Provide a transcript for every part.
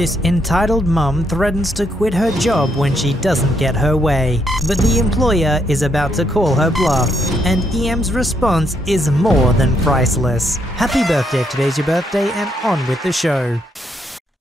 This entitled mum threatens to quit her job when she doesn't get her way, but the employer is about to call her bluff, and EM's response is more than priceless. Happy birthday if today's your birthday, and on with the show.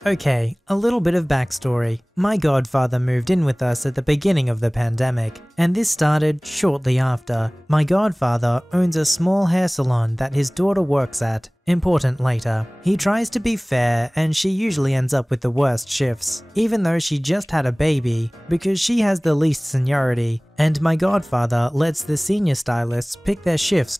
Okay, a little bit of backstory. My godfather moved in with us at the beginning of the pandemic, and this started shortly after. My godfather owns a small hair salon that his daughter works at. Important later. He tries to be fair and she usually ends up with the worst shifts, even though she just had a baby, because she has the least seniority, and my godfather lets the senior stylists pick their shifts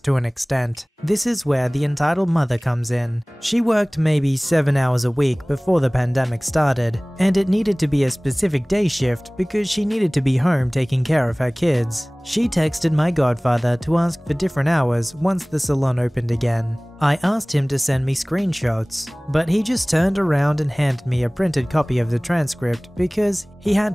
to an extent. This is where the entitled mother comes in. She worked maybe 7 hours a week before the pandemic started, and it needed to be a specific day shift because she needed to be home taking care of her kids. She texted my godfather to ask for different hours once the salon opened again. I asked him to send me screenshots, but he just turned around and handed me a printed copy of the transcript because he had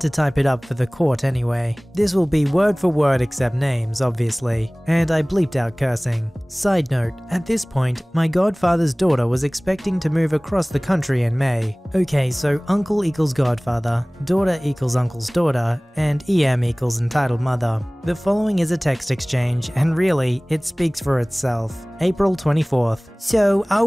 to type it up for the court anyway. This will be word for word except names, obviously, and I bleeped out cursing. Side note, at this point, my godfather's daughter was expecting to move across the country in May. Okay, so uncle equals godfather, daughter equals uncle's daughter, and EM equals entitled mother. The following is a text exchange, and really, it speaks for itself. April 24th. So, are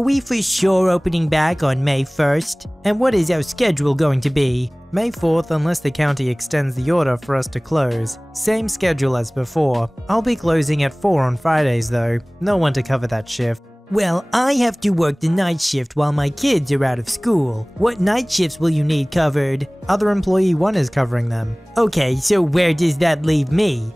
we for sure opening back on May 1st? And what is our schedule going to be? May 4th unless the county extends the order for us to close. Same schedule as before. I'll be closing at 4 on Fridays though, no one to cover that shift. Well, I have to work the night shift while my kids are out of school. What night shifts will you need covered? Other employee 1 is covering them. Okay, so where does that leave me?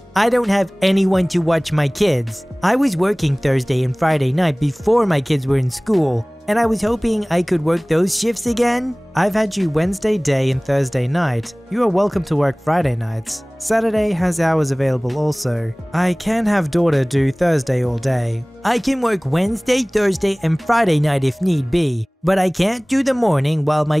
I don't have anyone to watch my kids. I was working Thursday and Friday night before my kids were in school, and I was hoping I could work those shifts again. I've had you Wednesday day and Thursday night. You are welcome to work Friday nights. Saturday has hours available also. I can have daughter do Thursday all day. I can work Wednesday, Thursday, and Friday night if need be, but I can't do the morning while my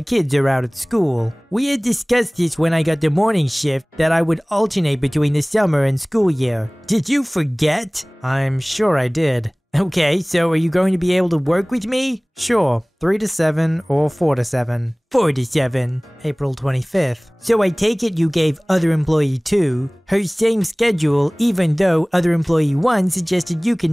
kids are out at school. We had discussed this when I got the morning shift that I would alternate between the summer and school year. Did you forget? I'm sure I did. Okay, so are you going to be able to work with me? Sure, 3 to 7 or 4 to 7. 4 to 7. April 25th. So I take it you gave other employee 2 her same schedule even though other employee 1 suggested you can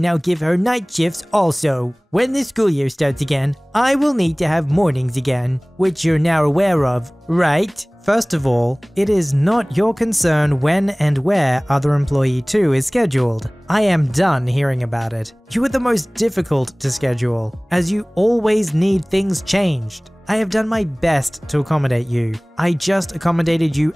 now give her night shifts also. When the school year starts again, I will need to have mornings again, which you're now aware of, right? First of all, it is not your concern when and where other employee 2 is scheduled. I am done hearing about it. You are the most difficult to schedule, as you always need things changed. I have done my best to accommodate you. I just accommodated you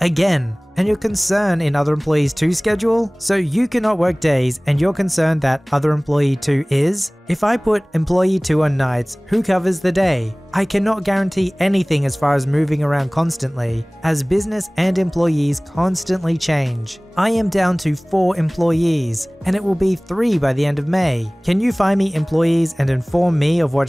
again. And your concern in other employees 2 schedule? So you cannot work days and you're concerned that other employee 2 is? If I put employee 2 on nights, who covers the day? I cannot guarantee anything as far as moving around constantly, as business and employees constantly change. I am down to 4 employees, and it will be 3 by the end of May. Can you find me employees and inform me of what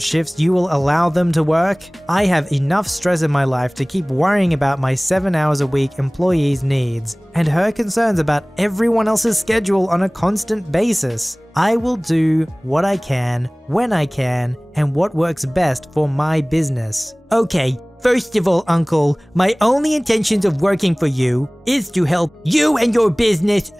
shifts you will allow them to work? I have enough stress in my life to keep worrying about my 7 hours a week employees' needs, and her concerns about everyone else's schedule on a constant basis. I will do what I can, when I can, and what works best for my business. Okay, First of all, Uncle, my only intentions of working for you is to help you and your business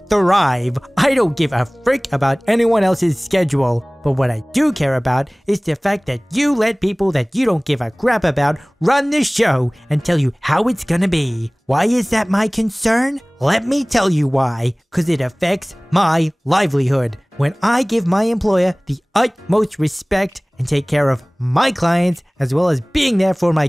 thrive. I don't give a frick about anyone else's schedule. But what I do care about is the fact that you let people that you don't give a crap about run the show and tell you how it's gonna be. Why is that my concern? Let me tell you why. Cause it affects my livelihood. When I give my employer the utmost respect and take care of my clients as well as being there for my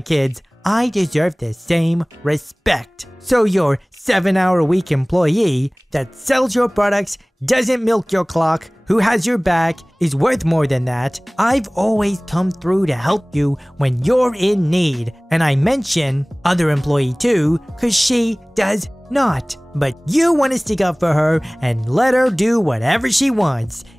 kids, I deserve the same respect. So your 7 hour week employee that sells your products, doesn't milk your clock, who has your back, is worth more than that. I've always come through to help you when you're in need. And I mention other employee too, cause she does not. But you want to stick up for her and let her do whatever she wants,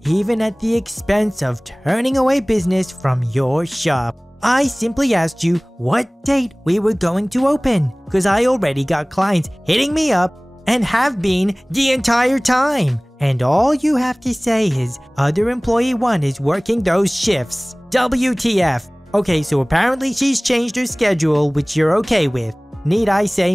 even at the expense of turning away business from your shop. I simply asked you what date we were going to open, because I already got clients hitting me up and have been the entire time. And all you have to say is other employee 1 is working those shifts. WTF. Okay, so apparently she's changed her schedule, which you're okay with. Need I say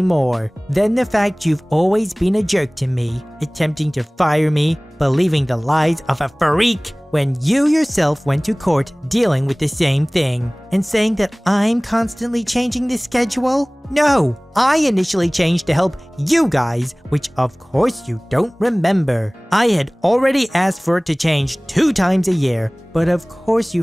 more? Then the fact you've always been a jerk to me, attempting to fire me, believing the lies of a freak when you yourself went to court dealing with the same thing, and saying that I'm constantly changing the schedule? No, I initially changed to help you guys, which of course you don't remember. I had already asked for it to change two times a year, but of course you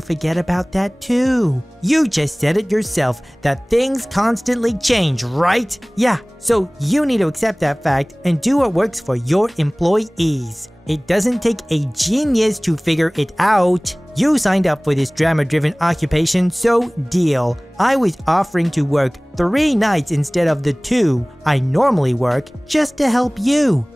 forget about that too. You just said it yourself that things constantly change, right? Yeah, so you need to accept that fact and do what works for your employees. It doesn't take a genius to figure it out. You signed up for this drama-driven occupation, so deal. I was offering to work three nights instead of the two I normally work just to help you.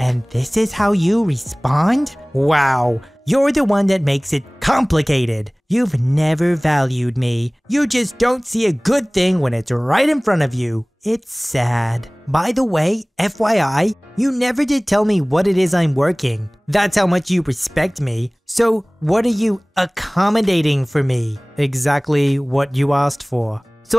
And this is how you respond? Wow, you're the one that makes it complicated. You've never valued me. You just don't see a good thing when it's right in front of you. It's sad. By the way, FYI, you never did tell me what it is I'm working. That's how much you respect me. So what are you accommodating for me? Exactly what you asked for. So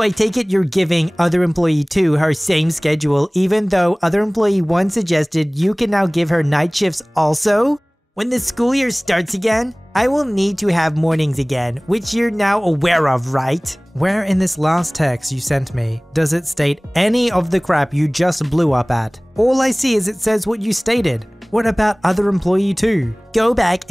I take it you're giving other employee 2 her same schedule even though other employee 1 suggested you can now give her night shifts also? When the school year starts again, I will need to have mornings again, which you're now aware of, right? Where in this last text you sent me does it state any of the crap you just blew up at? All I see is it says what you stated. What about other employee too? Go back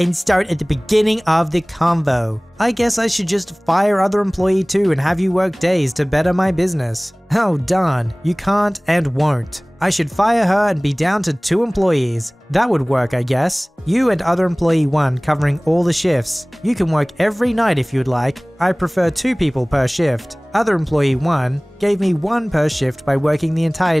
and start at the beginning of the convo. I guess I should just fire other employee too and have you work days to better my business. Oh darn, you can't and won't. I should fire her and be down to two employees. That would work, I guess. You and other employee 1 covering all the shifts. You can work every night if you'd like. I prefer two people per shift. Other employee 1 gave me one per shift by working the entire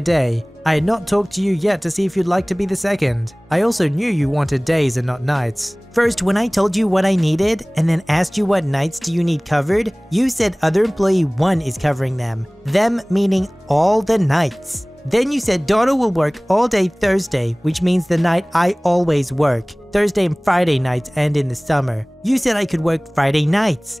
day. I had not talked to you yet to see if you'd like to be the second. I also knew you wanted days and not nights. First, when I told you what I needed and then asked you what nights do you need covered, you said other employee 1 is covering them. Them meaning all the nights. Then you said daughter will work all day Thursday, which means the night I always work. Thursday and Friday nights and in the summer. You said I could work Friday nights.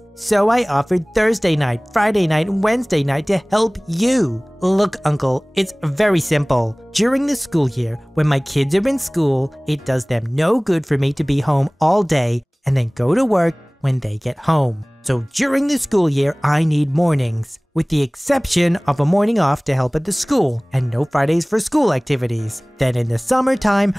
So I offered Thursday night, Friday night, and Wednesday night to help you. Look, uncle, it's very simple. During the school year, when my kids are in school, it does them no good for me to be home all day and then go to work when they get home. So during the school year, I need mornings, with the exception of a morning off to help at the school and no Fridays for school activities. Then in the summertime,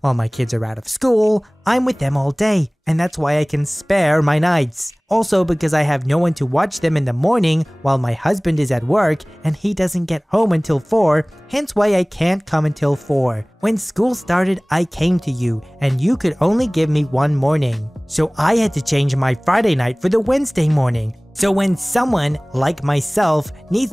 while my kids are out of school, I'm with them all day, and that's why I can spare my nights. Also because I have no one to watch them in the morning while my husband is at work and he doesn't get home until 4, hence why I can't come until 4. When school started, I came to you, and you could only give me one morning. So I had to change my Friday night for the Wednesday morning. So when someone, like myself, needs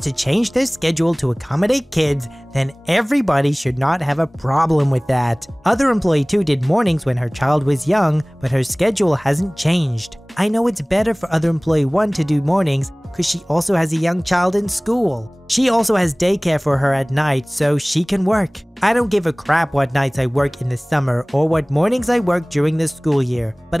to change their schedule to accommodate kids, then everybody should not have a problem with that. Other employee 2 did mornings when her child was young, but her schedule hasn't changed. I know it's better for other employee 1 to do mornings because she also has a young child in school. She also has daycare for her at night so she can work. I don't give a crap what nights I work in the summer or what mornings I work during the school year, but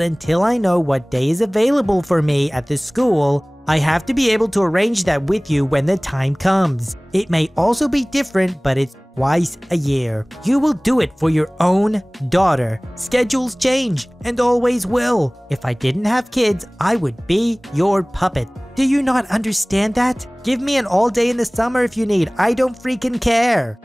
until I know what day is available for me at the school, I have to be able to arrange that with you when the time comes. It may also be different, but it's twice a year. You will do it for your own daughter. Schedules change and always will. If I didn't have kids, I would be your puppet. Do you not understand that? Give me an all day in the summer if you need. I don't freaking care.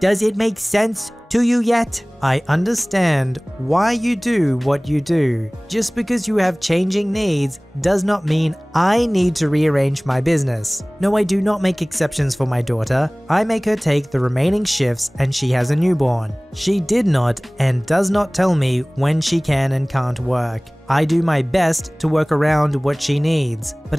Does it make sense to you yet? I understand why you do what you do. Just because you have changing needs does not mean I need to rearrange my business. No, I do not make exceptions for my daughter. I make her take the remaining shifts and she has a newborn. She did not and does not tell me when she can and can't work. I do my best to work around what she needs, but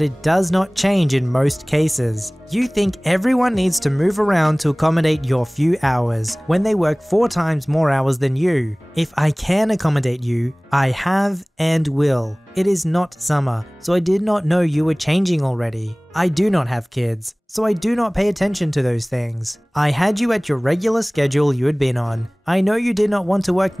it does not change in most cases. You think everyone needs to move around to accommodate your few hours when they work four times more hours than you. If I can accommodate you, I have and will. It is not summer, so I did not know you were changing already. I do not have kids. So I do not pay attention to those things. I had you at your regular schedule you had been on. I know you did not want to work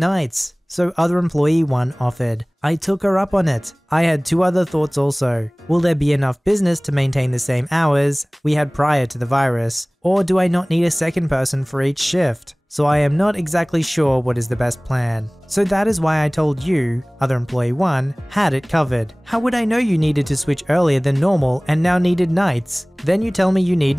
nights, so other employee 1 offered. I took her up on it. I had two other thoughts also. Will there be enough business to maintain the same hours we had prior to the virus? Or do I not need a second person for each shift? So I am not exactly sure what is the best plan. So that is why I told you, other employee 1, had it covered. How would I know you needed to switch earlier than normal and now needed nights? Then you tell me you need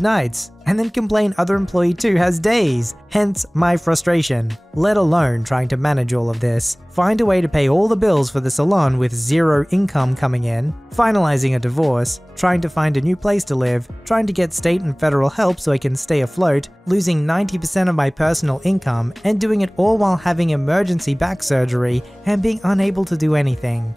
nights, and then complain other employee 2 has days, hence my frustration. Let alone trying to manage all of this. Find a way to pay all the bills for the salon with zero income coming in, finalizing a divorce, trying to find a new place to live, trying to get state and federal help so I can stay afloat, losing 90% of my personal income, and doing it all while having emergency back surgery and being unable to do anything.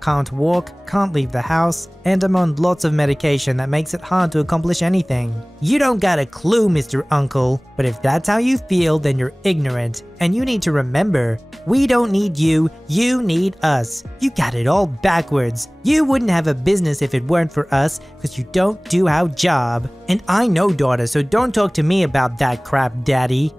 Can't walk, can't leave the house, and I'm on lots of medication that makes it hard to accomplish anything. You don't got a clue, Mr. Uncle, but if that's how you feel, then you're ignorant. And you need to remember, we don't need you, you need us. You got it all backwards. You wouldn't have a business if it weren't for us, because you don't do our job. And I know daughter, so don't talk to me about that crap, daddy.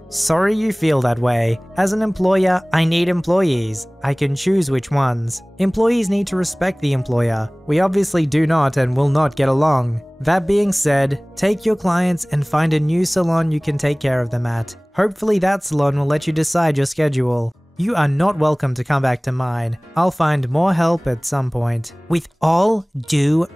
Sorry you feel that way. As an employer, I need employees. I can choose which ones. Employees need to respect the employer. We obviously do not and will not get along. That being said, take your clients and find a new salon you can take care of them at. Hopefully that salon will let you decide your schedule. You are not welcome to come back to mine. I'll find more help at some point. With all due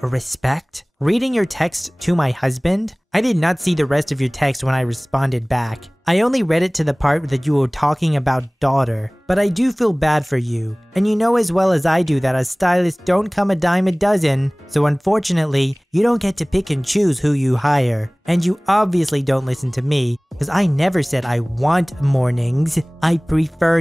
respect, reading your text to my husband, I did not see the rest of your text when I responded back. I only read it to the part that you were talking about daughter, but I do feel bad for you, and you know as well as I do that as stylists don't come a dime a dozen, so unfortunately, you don't get to pick and choose who you hire. And you obviously don't listen to me, because I never said I want mornings, I prefer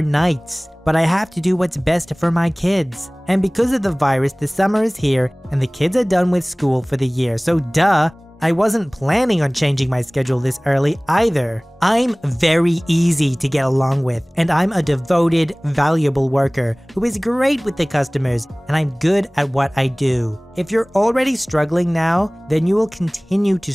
nights. But I have to do what's best for my kids. And because of the virus, the summer is here, and the kids are done with school for the year, so duh, I wasn't planning on changing my schedule this early either. I'm very easy to get along with, and I'm a devoted, valuable worker who is great with the customers, and I'm good at what I do. If you're already struggling now, then you will continue to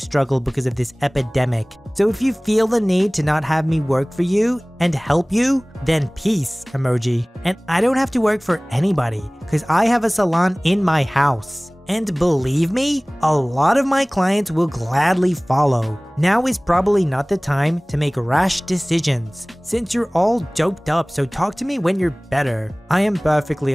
struggle because of this epidemic. So if you feel the need to not have me work for you and help you, then peace emoji. And I don't have to work for anybody, because I have a salon in my house. And believe me, a lot of my clients will gladly follow. Now is probably not the time to make rash decisions, since you're all doped up so talk to me when you're better. I am perfectly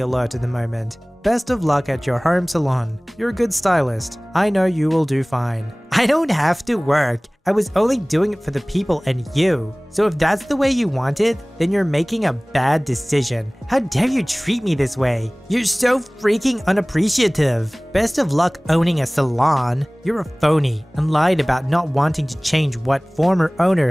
alert at the moment. Best of luck at your home salon. You're a good stylist. I know you will do fine. I don't have to work. I was only doing it for the people and you. So if that's the way you want it, then you're making a bad decision. How dare you treat me this way? You're so freaking unappreciative. Best of luck owning a salon. You're a phony and lied about not wanting to change what former owner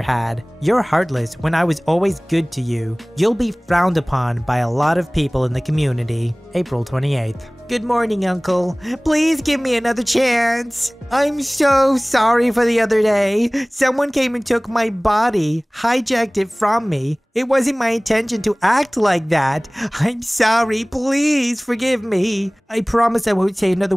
had. You're heartless when I was always good to you. You'll be frowned upon by a lot of people in the community. April 28th. Good morning, Uncle. Please give me another chance. I'm so sorry for the other day. Someone came and took my body, hijacked it from me. It wasn't my intention to act like that. I'm sorry. Please forgive me. I promise I won't say another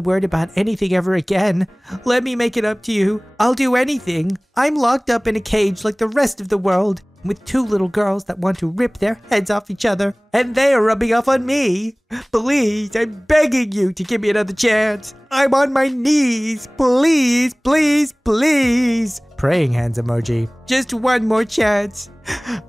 word about anything ever again. Let me make it up to you. I'll do anything. I'm locked up in a cage like the rest of the world with two little girls that want to rip their heads off each other, and they are rubbing off on me. Please, I'm begging you to give me another chance. I'm on my knees. Please, please, please. Praying hands emoji. Just one more chance.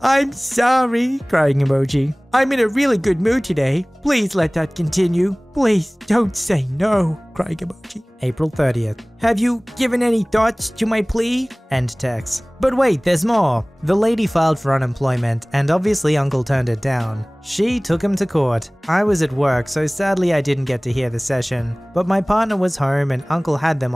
I'm sorry, crying emoji. I'm in a really good mood today. Please let that continue. Please don't say no, crying emoji. April 30th. Have you given any thoughts to my plea? End text. But wait, there's more. The lady filed for unemployment, and obviously Uncle turned it down. She took him to court. I was at work, so sadly I didn't get to hear the session. But my partner was home and Uncle had them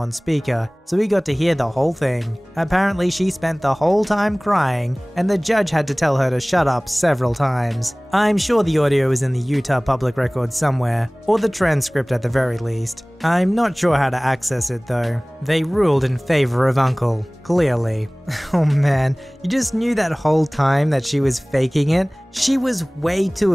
on speaker, so we got to hear the whole thing. Apparently she spent the whole time crying, and the judge had to tell her to shut up several times. I'm sure the audio is in the Utah Public Record somewhere, or the transcript at the very least. I'm not sure how to access it though. They ruled in favor of Uncle, clearly. Oh man, you just knew that whole time that she was faking it? She was way too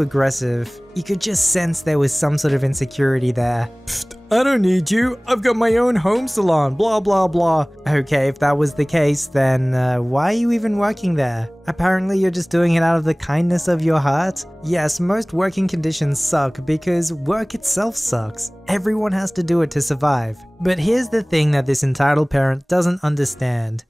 aggressive. You could just sense there was some sort of insecurity there. Psst, I don't need you. I've got my own home salon, blah blah blah. Okay, if that was the case, then uh, why are you even working there? Apparently you're just doing it out of the kindness of your heart? Yes, most working conditions suck because work itself sucks. Everyone has to do it to survive. But here's the thing that this entitled parent doesn't understand.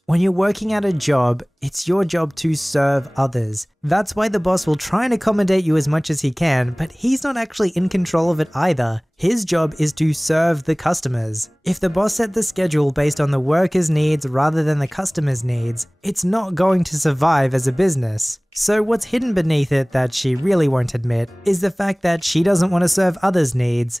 When you're working at a job, it's your job to serve others. That's why the boss will try and accommodate you as much as he can, but he's not actually in control of it either. His job is to serve the customers. If the boss set the schedule based on the worker's needs rather than the customer's needs, it's not going to survive as a business. So what's hidden beneath it that she really won't admit is the fact that she doesn't want to serve others' needs,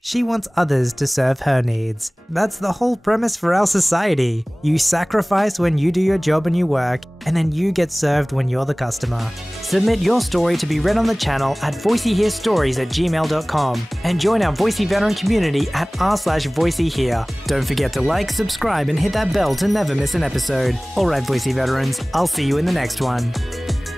she wants others to serve her needs. That's the whole premise for our society. You sacrifice when you do your job and you work, and then you get served when you're the customer. Submit your story to be read on the channel at voiceyherestories at gmail.com and join our Voicey veteran community at r slash voiceyhere. Don't forget to like, subscribe, and hit that bell to never miss an episode. Alright Voicey veterans, I'll see you in the next one.